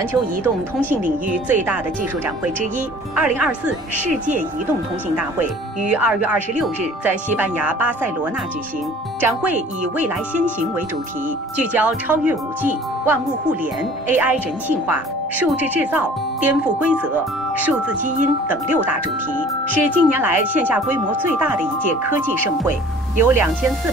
全球移动通信领域最大的技术展会之一——二零二四世界移动通信大会，于二月二十六日在西班牙巴塞罗那举行。展会以“未来先行”为主题，聚焦超越五 G、万物互联、AI 人性化、数字制造、颠覆规则、数字基因等六大主题，是近年来线下规模最大的一届科技盛会，有两千四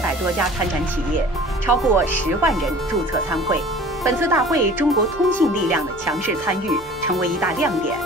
百多家参展企业，超过十万人注册参会。本次大会，中国通信力量的强势参与成为一大亮点，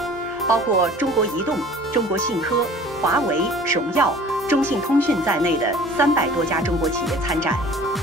包括中国移动、中国信科、华为、荣耀、中信通讯在内的三百多家中国企业参展，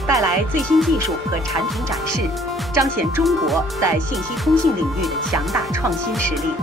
带来最新技术和产品展示，彰显中国在信息通信领域的强大创新实力。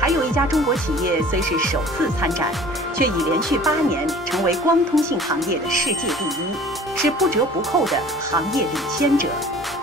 还有一家中国企业虽是首次参展，却已连续八年成为光通信行业的世界第一，是不折不扣的行业领先者。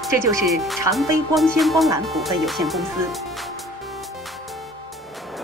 这就是长飞光纤光缆股份有限公司。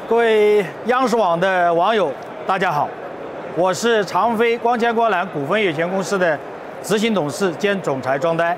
各位央视网的网友，大家好，我是长飞光纤光缆股份有限公司的执行董事兼总裁庄丹。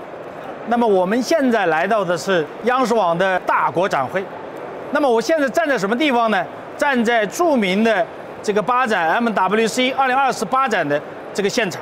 那么我们现在来到的是央视网的大国展会。那么我现在站在什么地方呢？站在著名的这个八展 MWC 二零二四八展的这个现场。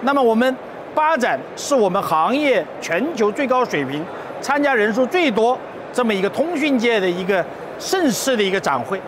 那么我们。八展是我们行业全球最高水平、参加人数最多这么一个通讯界的一个盛世的一个展会。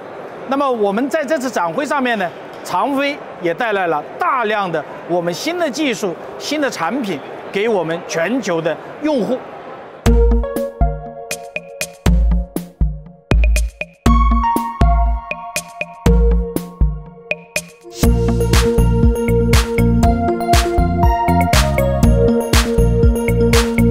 那么我们在这次展会上面呢，长飞也带来了大量的我们新的技术、新的产品给我们全球的用户。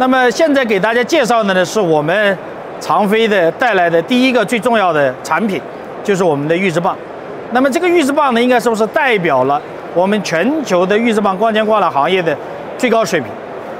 那么现在给大家介绍的呢，是我们长飞的带来的第一个最重要的产品，就是我们的预制棒。那么这个预制棒呢，应该是不是代表了我们全球的预制棒光纤光缆行业的最高水平？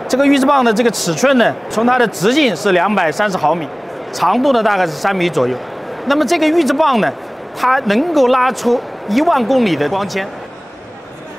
这个预制棒的这个尺寸呢，从它的直径是两百三十毫米，长度呢大概是三米左右。那么这个预制棒呢，它能够拉出一万公里的光纤。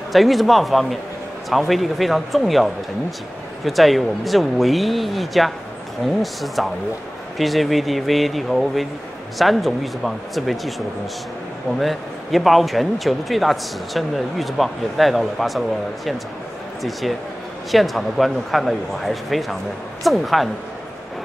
在预制棒方面，长飞的一个非常重要的成绩。就在于我们是唯一一家同时掌握 PCVD、VAD 和 OVD 三种预制棒制备技术的公司。我们也把全球的最大尺寸的预制棒也带到了巴塞罗那现场。这些现场的观众看到以后还是非常的震撼。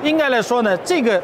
应该来说呢，这个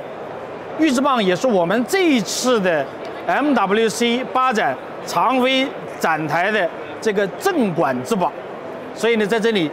预制棒也是我们这一次的 MWC 八展长威展台的这个镇馆之宝。所以呢，在这里。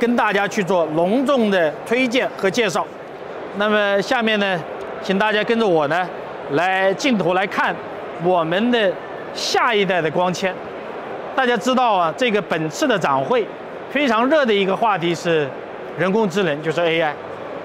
跟大家去做隆重的推荐和介绍。那么下面呢，请大家跟着我呢，来镜头来看我们的下一代的光纤。大家知道啊，这个本次的展会非常热的一个话题是人工智能，就是 AI。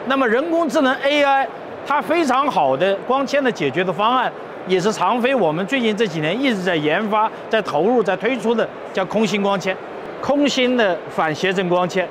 那么人工智能 AI 它非常好的光纤的解决的方案，也是长飞我们最近这几年一直在研发、在投入、在推出的，叫空心光纤，空心的反谐振光纤。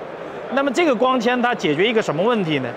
那么这个光纤它解决一个什么问题呢？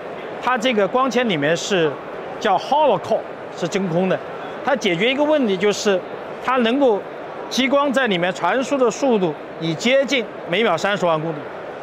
它这个光纤里面是叫 hollow core，是真空的。它解决一个问题就是，它能够激光在里面传输的速度已接近每秒三十万公里，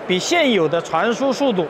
比现有的传输速度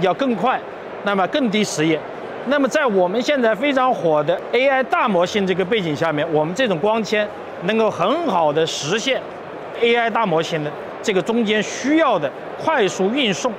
要更快，那么更低时延。那么在我们现在非常火的 AI 大模型这个背景下面，我们这种光纤能够很好的实现 AI 大模型的这个中间需要的。快速运送，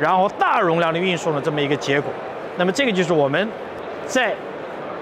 然后大容量的运送的这么一个结果，那么这个就是我们在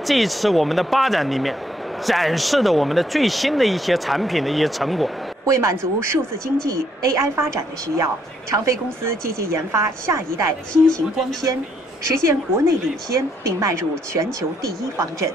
这一次我们的八展里面展示的我们的最新的一些产品的一些成果。为满足数字经济 AI 发展的需要，长飞公司积极研发下一代新型光纤，实现国内领先并迈入全球第一方阵。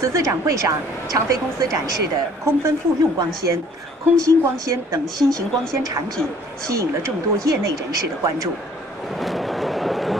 此次展会上，长飞公司展示的空分复用光纤、空心光纤等新型光纤产品，吸引了众多业内人士的关注。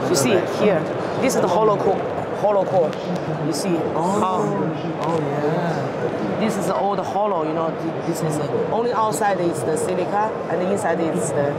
You see here, this is the hollow core. Hollow core. You see? Oh. Oh yeah. This is all the hollow. You know, this is only outside is the silica, and inside is the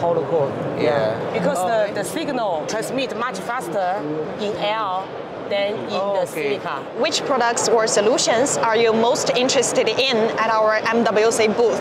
hollow core. Yeah. Because the the signal transmit much faster in L than in the Okay. Civica. Which products or solutions are you most interested in at our MWC booth?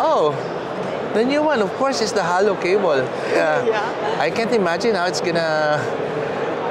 Oh, the new one, of course, is the hollow cable. Yeah. Yeah. I can't imagine how it's gonna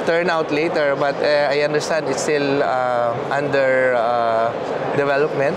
turn out later, but uh, I understand it's still uh, under uh, development.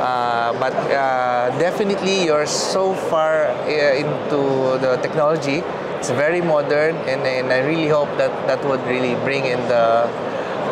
Uh, but uh, definitely, you're so far uh, into the technology. It's very modern, and, and I really hope that that would really bring in the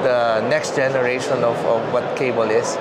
the next generation of, of what cable is.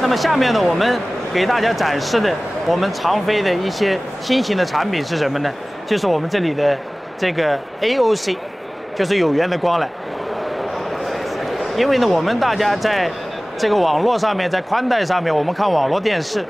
那么下面呢，我们给大家展示的我们长飞的一些新型的产品是什么呢？就是我们这里的这个 AOC，就是有源的光缆。因为呢，我们大家在这个网络上面，在宽带上面，我们看网络电视，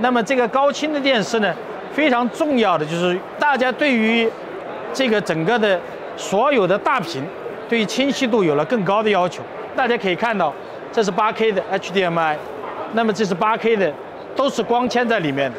那么这个高清的电视呢，非常重要的就是大家对于这个整个的所有的大屏，对于清晰度有了更高的要求。大家可以看到，这是 8K 的 HDMI，那么这是 8K 的，都是光纤在里面的。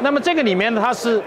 那么这个里面呢，它是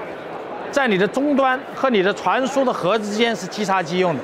在你的终端和你的传输的盒子之间是即插即用的。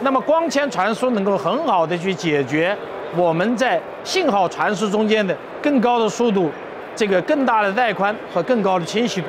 那么光纤传输能够很好的去解决我们在信号传输中间的更高的速度、这个更大的带宽和更高的清晰度。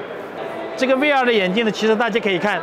这个 VR 的眼镜呢，其实大家可以看，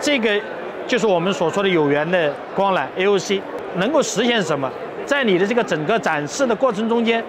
这个就是我们所说的有源的光缆 AOC，能够实现什么？在你的这个整个展示的过程中间，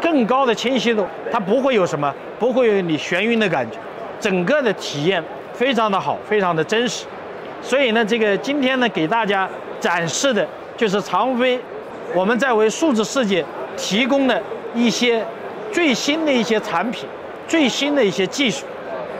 更高的清晰度，它不会有什么，不会有你眩晕的感觉，整个的体验非常的好，非常的真实。所以呢，这个今天呢，给大家展示的就是长飞我们在为数字世界提供的一些最新的一些产品、最新的一些技术。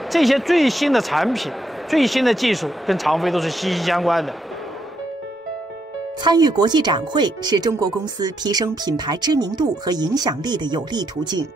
这些最新的产品、最新的技术跟长飞都是息息相关的。参与国际展会是中国公司提升品牌知名度和影响力的有力途径。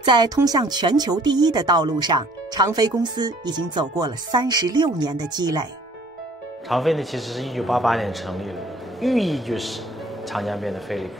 在通向全球第一的道路上，长飞公司已经走过了三十六年的积累。长飞呢，其实是一九八八年成立的，寓意就是长江边的飞利浦，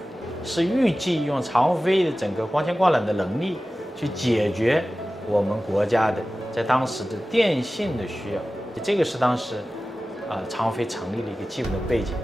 是预计用长飞的整个光纤光缆的能力去解决我们国家的在当时的电信的需要，这个是当时啊、长飞成立的一个基本的背景。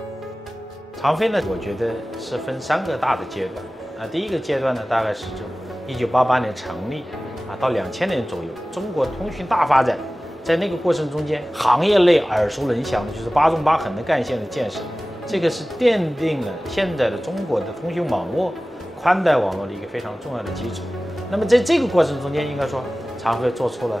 长飞呢，我觉得是分三个大的阶段啊。第一个阶段呢，大概是就一九八八年成立啊，到两千年左右，中国通讯大发展，在那个过程中间，行业内耳熟能详的就是八纵八横的干线的建设，这个是奠定了现在的中国的通讯网络、宽带网络的一个非常重要的基础。那么在这个过程中间，应该说长飞做出了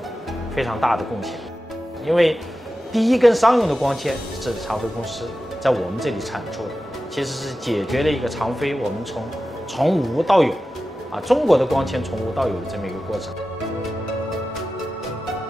非常大的贡献，因为第一根商用的光纤是长飞公司在我们这里产出的，其实是解决了一个长飞我们从从无到有，啊，中国的光纤从无到有的这么一个过程。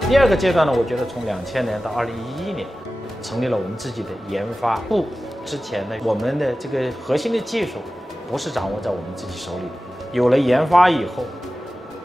第二个阶段呢，我觉得从两千年到二零一一年，成立了我们自己的研发部。之前呢，我们的这个核心的技术不是掌握在我们自己手里的，有了研发以后，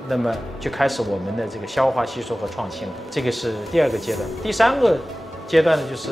那么就开始我们的这个消化吸收和创新了。这个是第二个阶段。第三个阶段呢，就是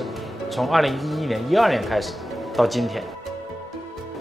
从二零一一年、一二年开始到今天，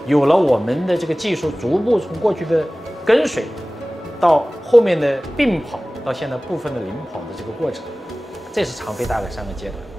有了我们的这个技术，逐步从过去的跟随，到后面的并跑，到现在部分的领跑的这个过程，这是长飞大概三个阶段。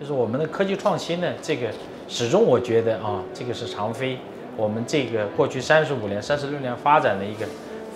就是我们的科技创新呢，这个始终我觉得啊，这个是长飞我们这个过去三十五年、三十六年发展的一个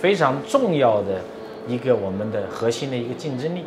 非常重要的一个我们的核心的一个竞争力。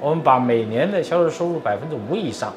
我们把每年的销售收入百分之五以上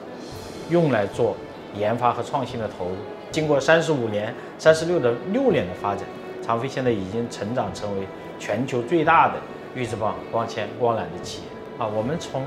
用来做研发和创新的投入。经过三十五年、三十六的六年的发展，长飞现在已经成长成为全球最大的预制棒、光纤、光缆的企业啊。我们从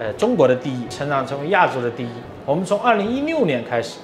呃，中国的第一成长成为亚洲的第一。我们从二零一六年开始，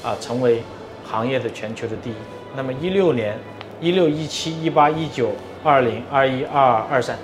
啊，成为行业的全球的第一。那么一六年、一六、一七、一八、一九、二零、二一、二二、二三，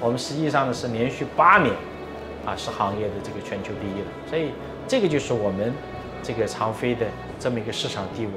我们实际上呢是连续八年，啊，是行业的这个全球第一了。所以这个就是我们这个长飞的这么一个市场地位。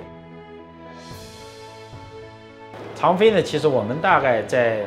长飞呢，其实我们大概在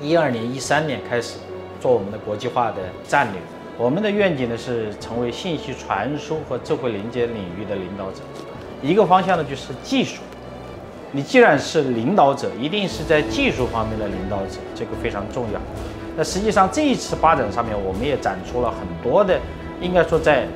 一二年、一三年开始。做我们的国际化的战略，我们的愿景呢是成为信息传输和智慧连接领域的领导者。一个方向呢就是技术，你既然是领导者，一定是在技术方面的领导者，这个非常重要。那实际上这一次发展上面，我们也展出了很多的，应该说在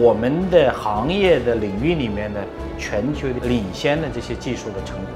我们的行业的领域里面的全球领先的这些技术的成果。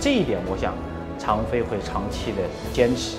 这一点，我想长飞会长期的坚持。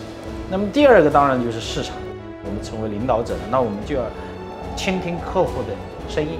那么第二个当然就是市场，我们成为领导者，那我们就要倾听客户的声音。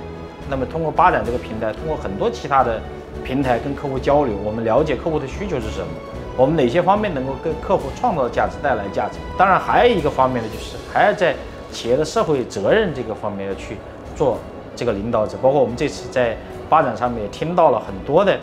那么通过发展这个平台，通过很多其他的。平台跟客户交流，我们了解客户的需求是什么，我们哪些方面能够跟客户创造价值、带来价值。当然，还有一个方面呢，就是还要在企业的社会责任这个方面要去做这个领导者。包括我们这次在发展上面也听到了很多的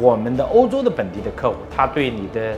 我们的欧洲的本地的客户，他对你的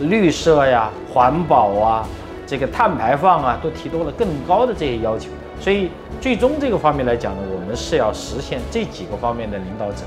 绿色呀、环保啊、这个碳排放啊，都提出了更高的这些要求。所以，最终这个方面来讲呢，我们是要实现这几个方面的领导者。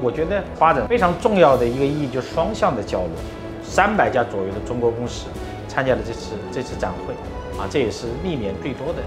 我觉得发展非常重要的一个意义就是双向的交流，三百家左右的中国公司参加了这次这次展会，啊，这也是历年最多的，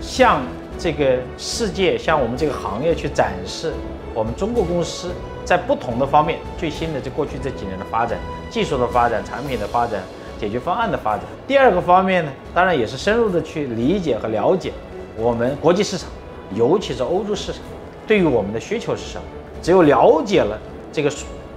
向这个世界，向我们这个行业去展示我们中国公司在不同的方面最新的这过去这几年的发展、技术的发展、产品的发展、解决方案的发展。第二个方面呢，当然也是深入的去理解和了解我们国际市场，尤其是欧洲市场对于我们的需求是什么。只有了解了这个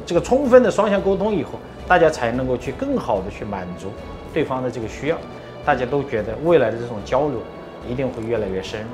这个充分的双向沟通以后，大家才能够去更好的去满足对方的这个需要。大家都觉得未来的这种交流一定会越来越深入。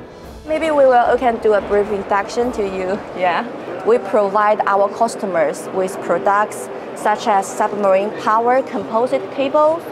Maybe we will can do a brief introduction to you. Yeah, we provide our customers with products such as submarine power composite cables,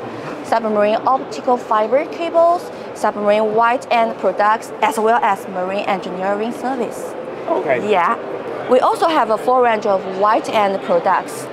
submarine optical fiber cables, submarine white end products, as well as marine engineering service. Okay. Yeah. We also have a full range of white end products,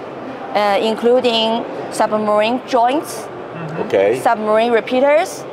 uh, including submarine joints, okay. submarine repeaters,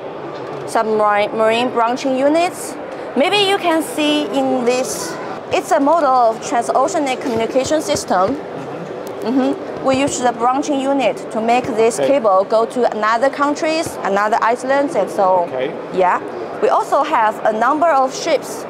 submarine marine branching units. Maybe you can see in this, it's a model of transoceanic communication system. Mm-hmm. We use the branching unit to make this okay. cable go to another countries, another islands, and so on. Okay. Yeah. We also have a number of ships.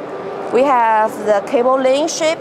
We have the cable laying ship,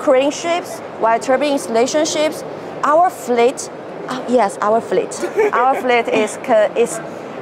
crane ships, wire turbine installation ships. Our fleet, uh, yes, our fleet. our fleet is, is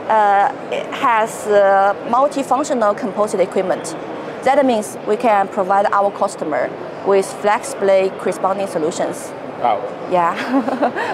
has uh, multifunctional composite equipment. That means we can provide our customer with flexibly corresponding solutions. Wow. Yeah,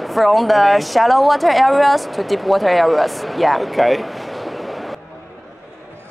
from the shallow water areas to deep water areas. Yeah. Okay.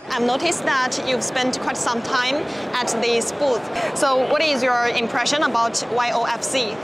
I've noticed that you've spent quite some time at this booth. So what is your impression about YOFC?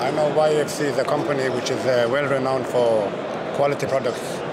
I know YOFC is a company which is uh, well renowned for quality products.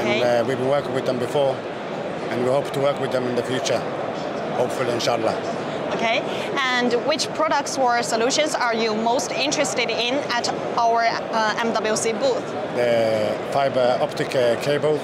And uh, we've been working with them before and we hope to work with them in the future, hopefully inshallah. Okay, and which products or solutions are you most interested in at our uh, MWC booth? The fiber optic uh, cables,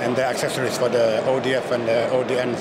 and the accessories for the ODF and the ODNs,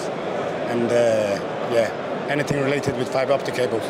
and uh, yeah, anything related with fiber optic cables.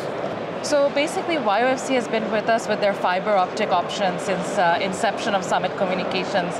So basically, YOFC has been with us with their fiber optic option since uh, inception of Summit Communications.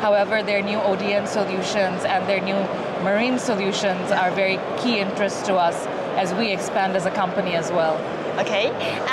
However, their new ODN solutions and their new marine solutions are very key interest to us as we expand as a company as well. Okay,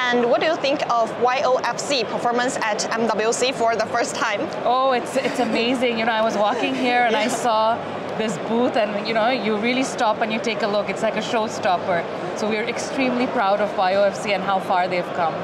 and what do you think of YOFC performance at MWC for the first time? Oh, it's, it's amazing. You know, I was walking here and I saw this booth and you know, you really stop and you take a look. It's like a showstopper. So we're extremely proud of YOFC and how far they've come.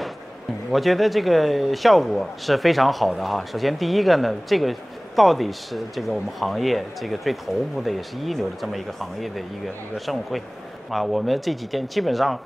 我觉得这个效果是非常好的哈。首先，第一个呢，这个 到底是这个我们行业这个最头部的，也是一流的这么一个行业的一个一个盛会。啊，我们这几天基本上，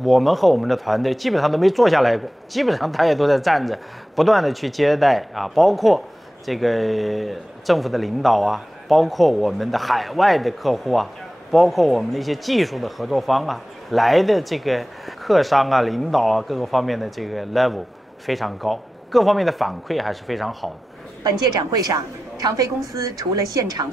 我们和我们的团队基本上都没坐下来过，基本上他也都在站着，不断的去接待啊，包括这个政府的领导啊，包括我们的海外的客户啊，包括我们的一些技术的合作方啊，来的这个客商啊、领导啊，各个方面的这个 level 非常高，各方面的反馈还是非常好的。本届展会上，长飞公司除了现场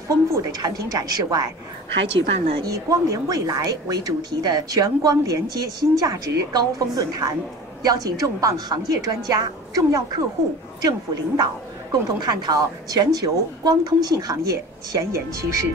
丰富的产品展示外，还举办了以“光联未来”为主题的全光连接新价值高峰论坛，邀请重磅行业专家、重要客户、政府领导共同探讨全球光通信行业前沿趋势。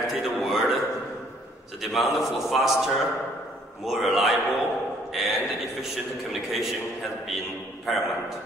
Interconnected world, the demand for faster, more reliable, and efficient communication has been paramount.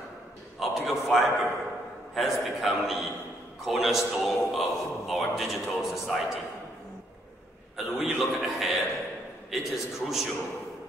Optical fiber has become the cornerstone of our digital society. As we look ahead, it is crucial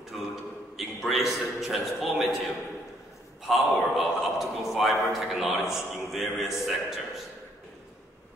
to embrace the transformative power of optical fiber technology in various sectors.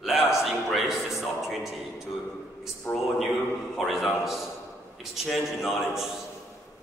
Let us embrace this opportunity to explore new horizons, exchange knowledge,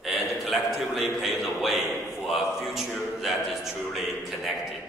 and collectively pave the way for a future that is truly connected.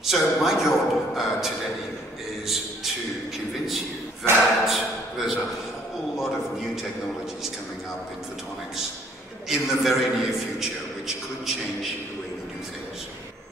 So my job uh, today is to convince you that there's a whole lot of new technologies coming up in photonics in the very near future, which could change the way we do things.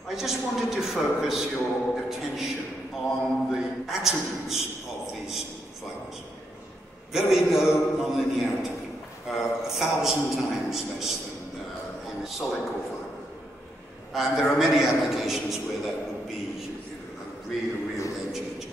I just wanted to focus your attention on the attributes of these fibers. Very low nonlinearity, uh, a thousand times less than uh, in solid core fiber. And there are many applications where that would be you know, a real, real game changer.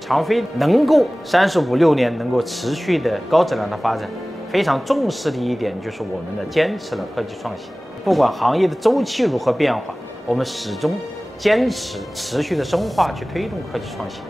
长飞能够三十五六年能够持续的高质量的发展，非常重视的一点就是我们的坚持了科技创新。不管行业的周期如何变化，我们始终 坚持持续的深化去推动科技创新。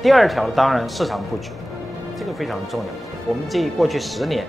第二条当然市场布局，这个非常重要。我们这过去十年，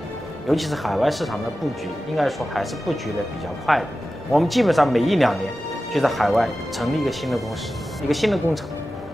尤其是海外市场的布局，应该说还是布局的比较快的。我们基本上每一两年就在海外成立一个新的公司，一个新的工厂。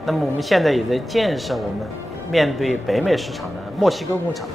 那么我们现在也在建设我们面对北美市场的墨西哥工厂。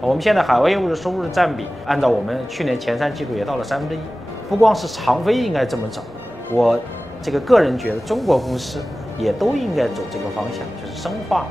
我们现在海外业务的收入的占比，按照我们去年前三季度也到了三分之一。不光是长飞应该这么走，我这个个人觉得中国公司也都应该走这个方向，就是深化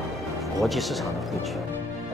国际市场的布局。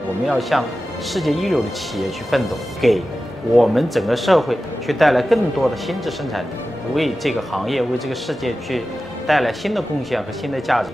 我们要向世界一流的企业去奋斗，给我们整个社会去带来更多的新质生产力，为这个行业、为这个世界去带来新的贡献和新的价值。